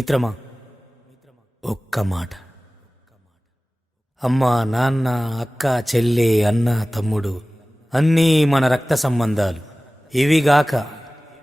మిత్రమా ఒక్క మాట. అమ్మ నాన్న అక్క చెల్లె అన్న తమ్ముడు అన్నీ మన రక్త సంబంధాలు. ఇవిగాక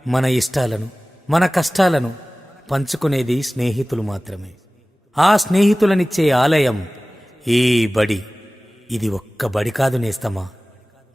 మన ఇష్టాలను మన కష్టాలను పంచుకునేది స్నేహితులు మాత్రమే. ఆ స్నేహితులనిచ్చే ఆలయం ఈ బడి. ఇది ఒక్క బడి కాదు నేస్తమా?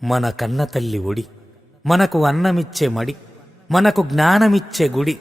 మన కన్న తల్లి ఒడి. మనకు అన్నమిచ్చే మడి. మనకు జ్ఞానమిచ్చే గుడి.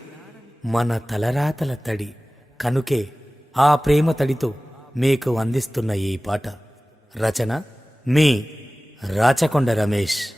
మన తలరాతల తడి. కనుకే ఆ ప్రేమ తడితో మీకు అందిస్తున్న ఈ పాట. రచన మీ రాచకొండ రమేష్.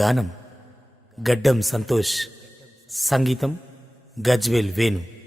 గానం గడ్డం సంతోష్. సంగీతం గజ్వేల్ వేణు.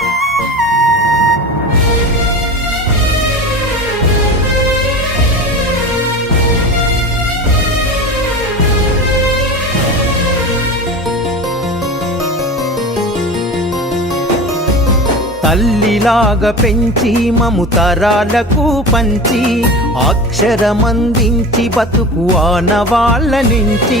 తల్లిలాగా పెంచి మము తరాలకు పంచి అక్షరమందించి బతుకు ఆనవాళ్ళ నుంచి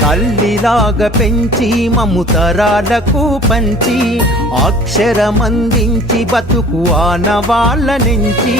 తల్లిలాగా పెంచి మము తరాలకు పంచి అక్షరమందించి బతుకు ఆనవాళ్ళ నుంచి.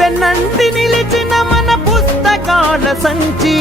వెన్నంటి నిలిచిన మన సంచి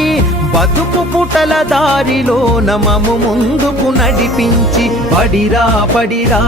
బతుకు పుటల దారిలో నమము ముందుకు నడిపించి పడిరా పడిరా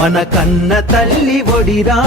మన కన్న తల్లి ఒడిరా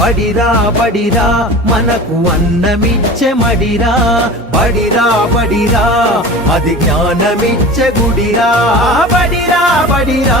పడిరా పడిరా మనకు అన్నమిచ్చే మడిరా పడిరా పడిరా అది జ్ఞానమిచ్చే గుడిరా బడిరా బడిరా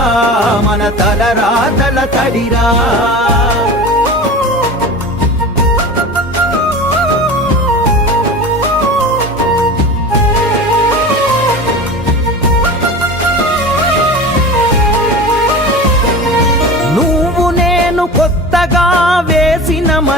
మన తల రాతల తడిరా.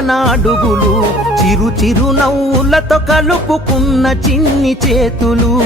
నాడుగులు చిరు చిరు నవ్వులతో కలుపుకున్న చిన్ని చేతులు.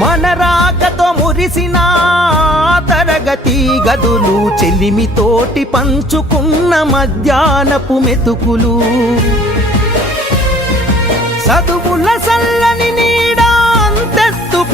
మన రాకతో మురిసిన తరగతి గదులు చెలిమితోటి పంచుకున్న మధ్యాహ్నపు మెతుకులు. చదువుల సల్లని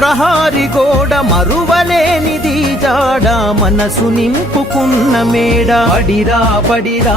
ప్రహారి గోడ మరువలేనిది జాడ మనసు నింపుకున్న మేడ. పడిరా పడిరా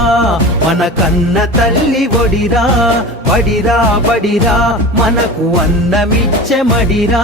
మన కన్న తల్లి ఒడిరా. పడిరా పడిరా మనకు అన్నమిచ్చే మడిరా.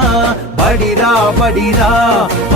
పడిరా పడిరా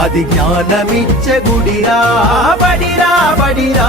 అది జ్ఞానమిచ్చే గుడిరా. పడిరా పడిరా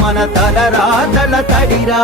మన తల రాతల తడిరా.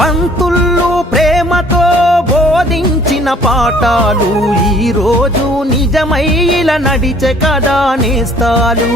పంతుల్లో ప్రేమతో బోధించిన పాఠాలు ఈ రోజు నిజమైల నడిచే కదా నేస్తాలు.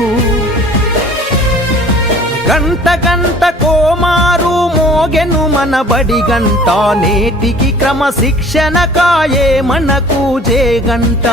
గంట గంట కోమారు మోగెను మన బడి గంట నేటికి క్రమశిక్షణ కాయే మనకు జే గంట.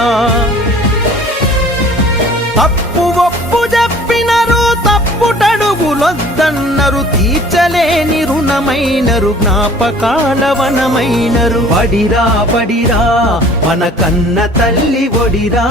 తప్పు ఒప్పు చెప్పిన తప్పుటడుగులొద్దన్నరు తీర్చలేని రుణమైనరు జ్ఞాపకాల వనమైనరు. పడిరా పడిరా మన కన్న తల్లి ఒడిరా.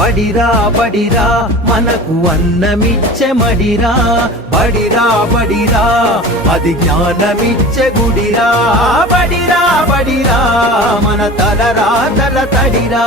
పడిరా పడిరా మనకు అన్నమిచ్చే మడిరా. పడిరా పడిరా అది జ్ఞానమిచ్చే గుడిరా. పడిరా పడిరా మన తలరా తల తడిరా.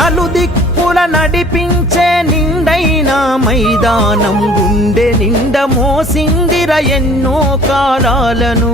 నలుదిక్కుల నడిపించే నిండైన మైదానం గుండె నిండ మోసిందిర ఎన్నో కాలాలను.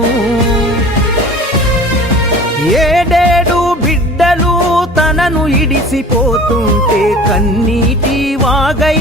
ఏడేడు బిడ్డలు తనను ఇడిసిపోతుంటే కన్నీటి వాగై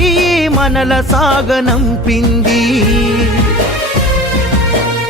మనల సాగనంపింది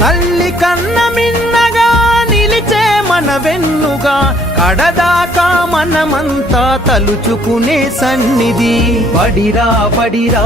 తల్లి కన్న మిన్నగా నిలిచే మన వెన్నుగా కడదాకా మనమంతా తలుచుకునే సన్నిధి. పడిరా పడిరా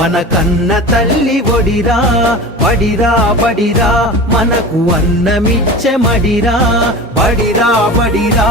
మన కన్న తల్లి ఒడిరా. పడిరా పడిరా మనకు అన్నమిచ్చే మడిరా. పడిరా పడిరా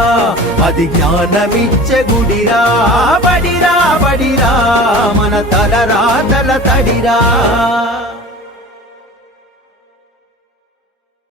అది జ్ఞానమిచ్చే గుడిరా. పడిరా పడిరా మన తలరాతల తడిరా.